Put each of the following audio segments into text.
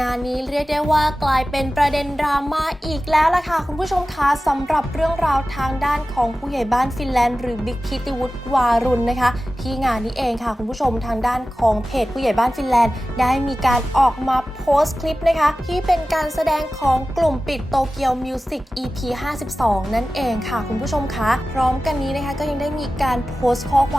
งานนี้เรียกได้ว่ากลายเป็นประเด็นดราม่าอีกแล้วล่ะค่ะ คุณผู้ชมคะสำหรับเรื่องราวทางด้านของผู้ใหญ่บ้านฟินแลนด์หรือบิ๊กทิติวุฒิวารุณนะคะ ที่งานนี้เองค่ะ คุณผู้ชมทางด้านของเพจผู้ใหญ่บ้านฟินแลนด์ ได้มีการออกมาโพสต์คลิปนะคะ ที่เป็นการแสดงของกลุ่มปิดโตเกียวมิวสิก EP 52 นั่นเองค่ะ คุณผู้ชมคะพร้อมกันนี้นะคะก็ยังได้มีการโพสต์ข้อคว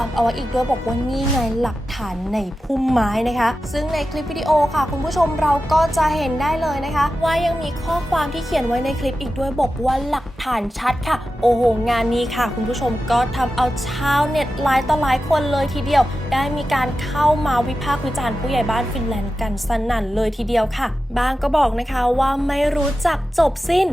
ามเอาไว้อีกด้วยบอกว่านี่ไงหลักฐานในพุ่มไม้นะคะ ซึ่งในคลิปวิดีโอค่ะ คุณผู้ชมเราก็จะเห็นได้เลยนะคะ ว่ายังมีข้อความที่เขียนไว้ในคลิปอีกด้วยบอกว่าหลักฐานชัดค่ะ โอ้โห งานนี้ค่ะ คุณผู้ชมก็ทำเอาชาวเน็ตหลายต่อหลายคนเลยทีเดียว ได้มีการเข้ามาวิพากษ์วิจารณ์ผู้ใหญ่บ้านฟินแลนด์กันสนั่นเลยทีเดียวค่ะ บางก็บอกนะคะว่าไม่รู้จักจบสิ้น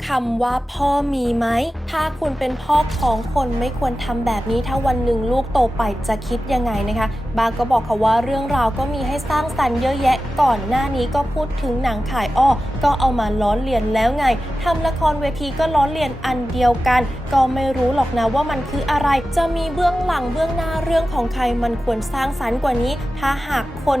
คำว่าพ่อมีไหม ถ้าคุณเป็นพ่อของคนไม่ควรทำแบบนี้ถ้าวันหนึ่งลูกโตไปจะคิดยังไงนะคะ บางก็บอกค่ะว่าเรื่องราวก็มีให้สร้างสรรค์เยอะแยะก่อนหน้านี้ก็พูดถึงหนังขายอ้อ ก็เอามาล้อเลียนแล้วไงทำละครเวทีก็ล้อเลียนอันเดียวกัน ก็ไม่รู้หรอกนะว่ามันคืออะไร จะมีเบื้องหลังเบื้องหน้าเรื่องของใครมันควรสร้างสรรค์กว่านี้ ถ้าหากคน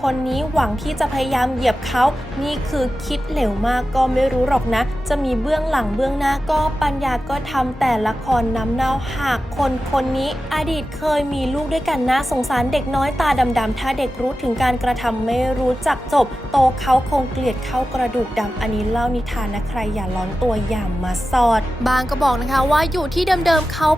คนนี้หวังที่จะพยายามเหยียบเขา นี่คือคิดเหลวมากก็ไม่รู้หรอกนะ จะมีเบื้องหลังเบื้องหน้าก็ปัญญาก็ทำแต่ละครน้ำเน่าหากคนคนนี้ อดีตเคยมีลูกด้วยกันนะสงสารเด็กน้อยตาดำๆถ้าเด็กรู้ถึงการกระทำไม่รู้จักจบ โตเขาคงเกลียดเข้ากระดูกดำอันนี้เล่านิทานนะใครอย่าร้อนตัวอย่ามาสอด บางก็บอกนะคะว่าอยู่ที่เดิมๆเขา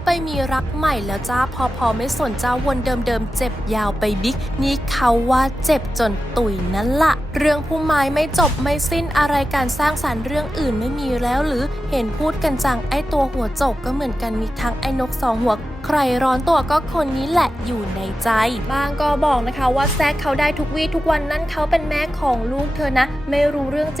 ไปมีรักใหม่แล้วจ้าพอพอไม่สนจ้าวนเดิมๆเจ็บยาวไปบิ๊กนี่เขาว่าเจ็บจนตุยนั่นละเรื่องผู้ไม้ไม่จบไม่สิ้นอะไรการสร้างสารรค์เรื่องอื่นไม่มีแล้วหรือเห็นพูดกันจังไอตัวหัวโจกก็เหมือนกันมีทั้งไอ้นกสองหัว ใครร้อนตัวก็คนนี้แหละอยู่ในใจ บางก็บอกนะคะว่าแซกเขาได้ทุกวี่ทุกวันนั่นเขาเป็นแม่ของลูกเธอนะ ไม่รู้เรื่องจ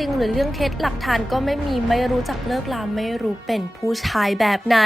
ริงหรือเรื่องเท็จหลักฐานก็ไม่มีไม่รู้จักเลิกลาไม่รู้เป็นผู้ชายแบบไหน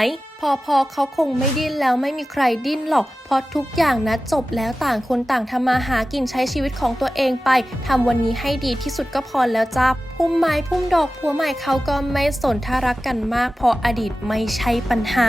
พอพอเขาคงไม่ดิ้นแล้วไม่มีใครดิ้นหรอก เพราะทุกอย่างนะจบแล้วต่างคนต่างทำมาหากินใช้ชีวิตของตัวเองไปทำวันนี้ให้ดีที่สุดก็พอแล้วจ้าพุ่มไม้พุ่มดอกผัวใหม่เขาก็ไม่สนถ้ารักกันมากเพราะอดีตไม่ใช่ปัญหา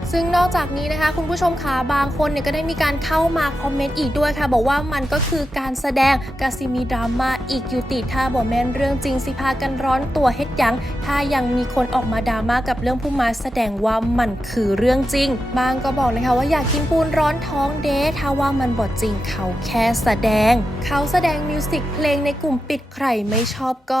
ซึ่งนอกจากนี้นะคะ คุณผู้ชมคะบางคนเนี่ยก็ได้มีการเข้ามาคอมเมนต์อีกด้วยค่ะ บอกว่ามันก็คือการแสดงกาซิมีดราม่าอีกอยู่ติถ้าบอกแม่นเรื่องจริงสิพากันร้อนตัวเฮ็ดยังถ้ายังมีคนออกมาดราม่ากับเรื่องผู้มาแสดงว่ามันคือเรื่องจริง บางก็บอกนะคะว่าอยากกินปูนร้อนท้องเดทถ้าว่ามันบอดจริงเขาแค่แสดง เขาแสดงมิวสิกเพลงในกลุ่มปิดใครไม่ชอบก็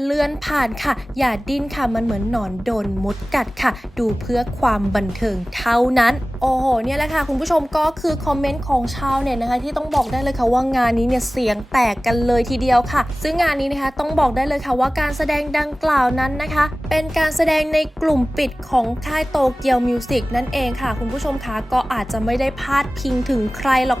เลื่อนผ่านค่ะ อย่าดิ้นค่ะมันเหมือนหนอนโดนมดกัดค่ะ ดูเพื่อความบันเทิงเท่านั้น โอ้โหเนี่ยแหละค่ะคุณผู้ชมก็คือคอมเมนต์ของชาวเน็ตนะคะ ที่ต้องบอกได้เลยค่ะว่างานนี้เนี่ยเสียงแตกกันเลยทีเดียวค่ะ ซึ่งงานนี้นะคะต้องบอกได้เลยค่ะว่าการแสดงดังกล่าวนั้นนะคะ เป็นการแสดงในกลุ่มปิดของค่ายโตเกียวมิวสิกนั่นเองค่ะ คุณผู้ชมคะก็อาจจะไม่ได้พาดพิงถึงใครหรอก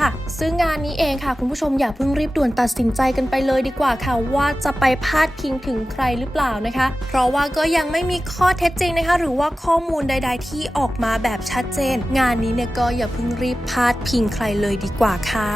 ค่ะ ซึ่งงานนี้เองค่ะคุณผู้ชมอย่าเพิ่งรีบด่วนตัดสินใจกันไปเลยดีกว่าค่ะ ว่าจะไปพาดพิงถึงใครหรือเปล่านะคะ เพราะว่าก็ยังไม่มีข้อเท็จจริงนะคะ หรือว่าข้อมูลใด ๆ ที่ออกมาแบบชัดเจน งานนี้เนี่ยก็อย่าเพิ่งรีบพาดพิงใครเลยดีกว่าค่ะ